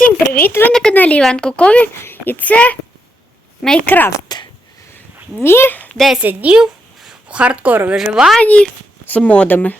Всім привіт! Ви на каналі Іван Кокові і це Майнкрафт. Дні 10 днів в хардкор виживанні з модами.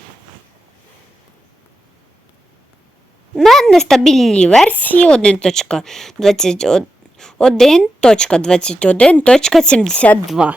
На нестабільній версії 1.21.21.72.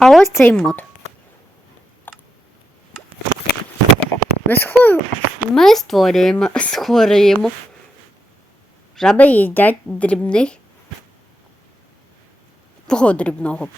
А ось цей мод. Ми, схо... Ми створюємо, створюємо. Жаби їдять дрібних. Кого дрібного?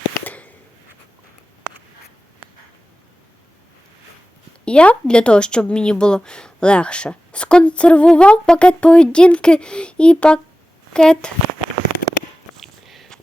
Я для того, щоб мені було легше, сконсервував пакет поведінки і пакет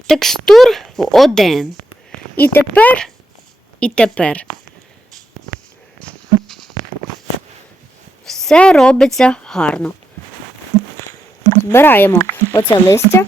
текстур в один. І тепер, і тепер все робиться гарно. Збираємо оце листя.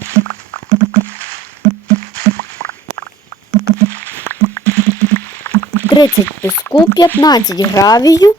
Тридцять піску, 15 гравію,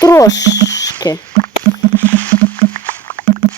трошки.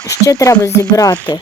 Ще треба зібрати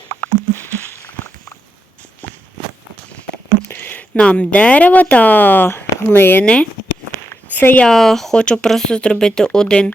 нам дерева та глини. Це я хочу просто зробити один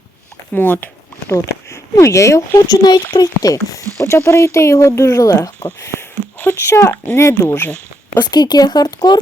мод тут. Ну, я його хочу навіть пройти. Хоча пройти його дуже легко. Хоча не дуже. Оскільки я хардкор,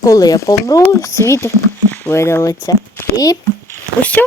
коли я помру, світ видалиться. І усе.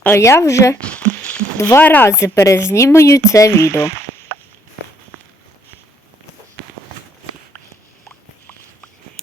А я вже два рази перезнімаю це відео.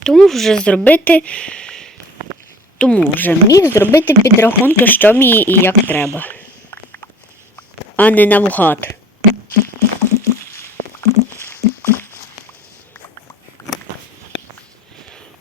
Тому вже зробити, тому вже міг зробити підрахунки, що мені і як треба, а не навгад.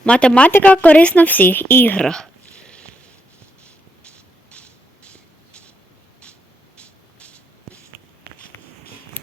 Математика корисна в всіх іграх.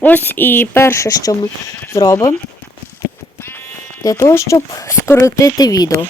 Ось і перше, що ми зробимо для того, щоб скоротити відео.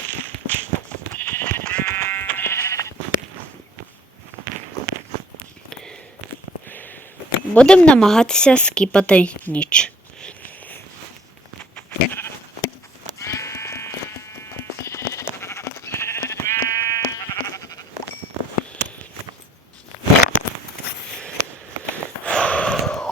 Будемо намагатися скіпати ніч.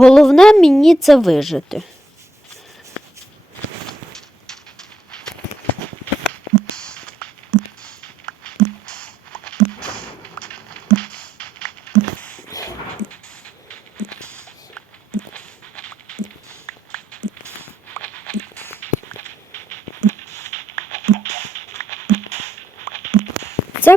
Головне мені це вижити.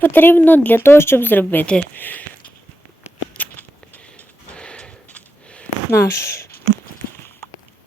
Потрібно для того, щоб зробити наш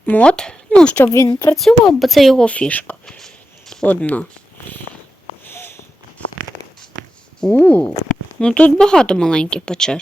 мод. Ну, щоб він працював, бо це його фішка. Одна. У, ну тут багато маленьких печер.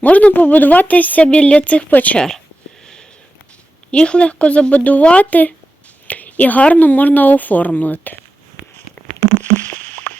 Можна побудуватися біля цих печер. Їх легко забудувати і гарно можна оформити.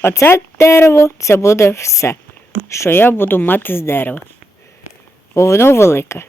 А це дерево це буде все, що я буду мати з дерева. Бо воно велике.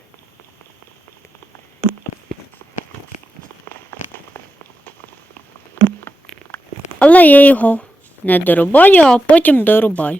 Але я його не дорубаю, а потім дорубаю.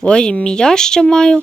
Потім я ще маю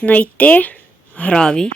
знайти гравій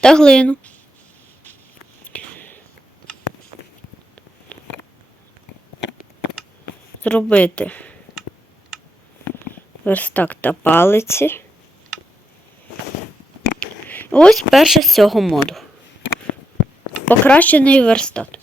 та глину. Зробити верстак та палиці. Ось перше з цього моду. Покращений верстат.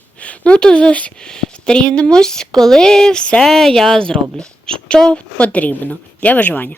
Ну, то зустрінемось, коли все я зроблю. Що потрібно для виживання.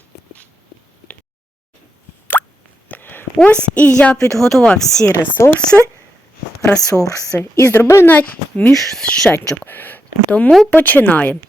Ось і я підготував всі ресурси ресурси. І зробив навіть мішечок. Тому починаємо.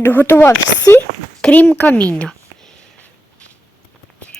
Підготував всі, крім каміння.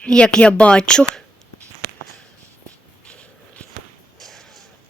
Як я бачу.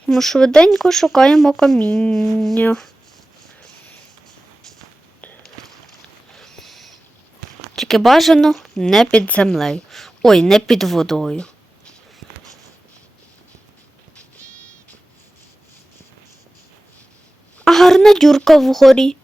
Ми швиденько шукаємо каміння. Тільки бажано не під землею. Ой, не під водою. А гарна дюрка вгорі.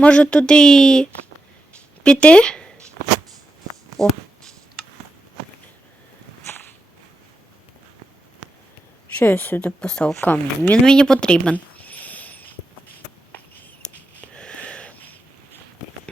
Може туди піти? О. Що я сюди писав камінь? Він мені потрібен.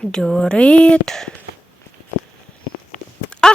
Дюрит. А!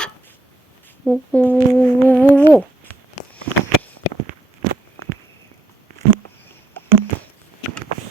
У-у-у-у-у-у.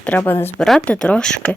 Треба назбирати трошки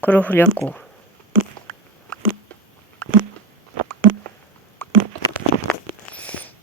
кругляку.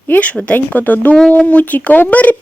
І швиденько додому, тільки обери.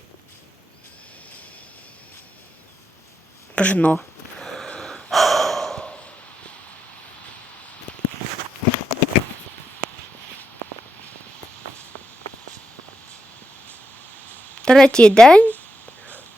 Пжно. Третій день,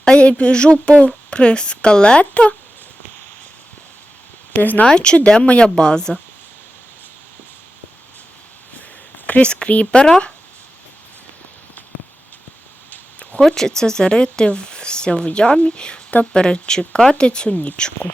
а я біжу попри скелета, не знаючи, де моя база. Крізь кріпера. Хочеться заритися в ямі та перечекати цю нічку.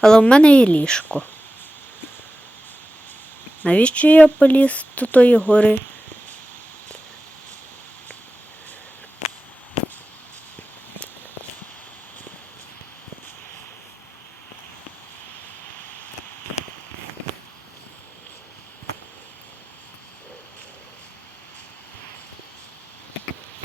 Але в мене є ліжко. Навіщо я поліз до тої гори?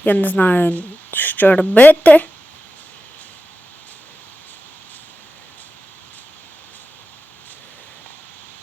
Я не знаю, що робити.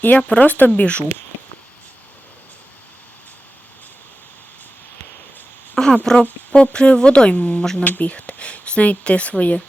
Я просто біжу. Ага, про, попри водойму можна бігти. Знайти своє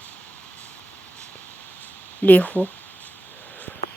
лігво.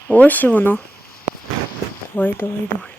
Ось і воно. Давай, давай, давай.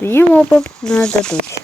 Мені моби не дадуть.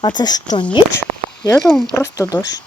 А це що, ніч? Я думаю, просто дощ.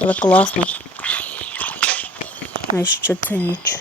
Але класно. А що це ніч?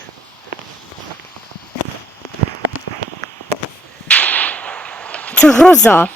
Це гроза.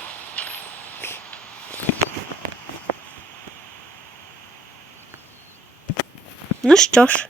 Ну що ж,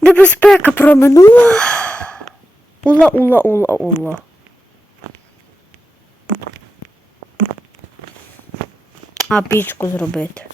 небезпека проминула. Ула, ула, ула, ула. А пічку зробити.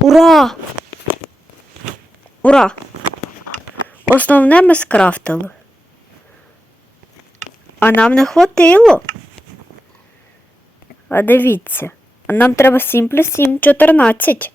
Ура! Ура! Основне ми скрафтили. А нам не хватило. А дивіться, а нам треба 7 плюс 7, 14.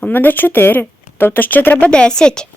А в мене 4. Тобто ще треба 10.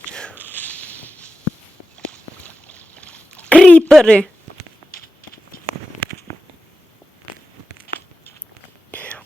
Кріпери.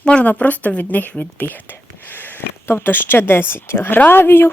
Можна просто від них відбігти. Тобто ще 10 гравію,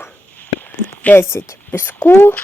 10 піску.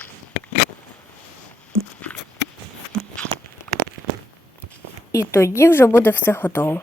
І тоді вже буде все готово.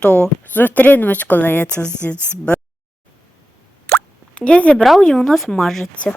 То зустрінемось, коли я це зберу. Я зібрав і воно смажиться.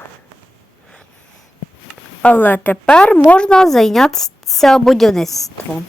Але тепер можна зайнятися будівництвом.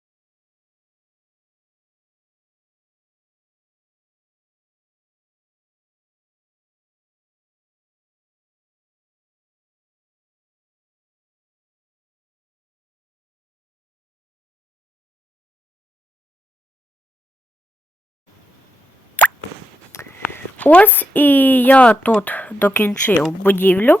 Ось і я тут докінчив будівлю.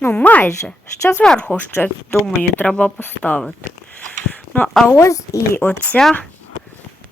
Ну, майже. Ще зверху щось, думаю, треба поставити. Ну, а ось і оця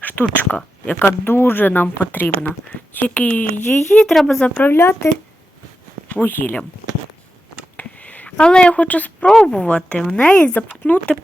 штучка, яка дуже нам потрібна. Тільки її треба заправляти вугіллям. Але я хочу спробувати в неї запхнути.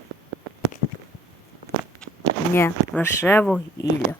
Ні, лише вугілля.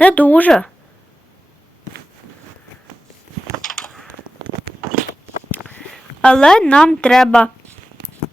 Не дуже. Але нам треба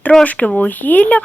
трошки вугілля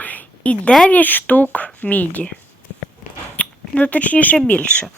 і 9 штук міді. Ну, точніше більше.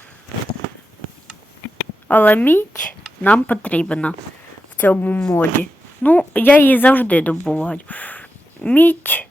Але мідь нам потрібна в цьому моді. Ну, я її завжди добуваю. Мідь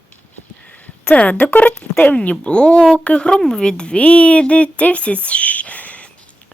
це декоративні блоки, громовідвіди, ці всі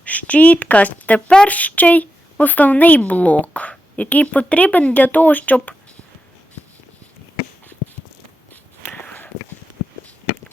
щітка. Тепер ще й основний блок, який потрібен для того, щоб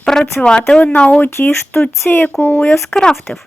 працювати на отій штуці, яку я скрафтив.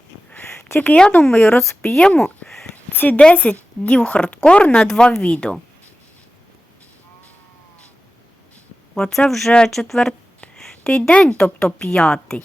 Тільки я думаю, розп'ємо ці 10 днів хардкор на два відео. Оце вже четвертий день, тобто п'ятий.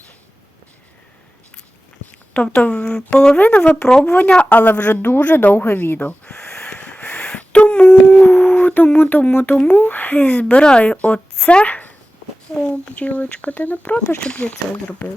Тобто половина випробування, але вже дуже довге відео. Тому, тому, тому, тому збираю оце. О, бджілочка, ти не проти, щоб я це зробив?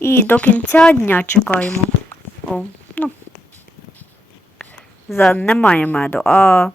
І до кінця дня чекаємо. О, ну. За, немає меду, а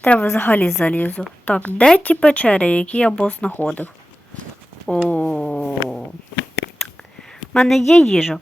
треба взагалі залізу. Так, де ті печери, які я бос знаходив? О. У мене є їжа.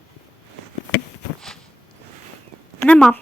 Нема.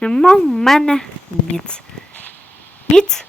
Нема в мене ніц. Ніц?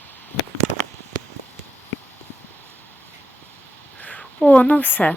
О, ну все.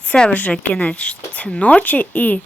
Це вже кінець ночі і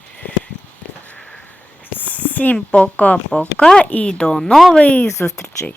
всім пока-пока і до нових зустрічей.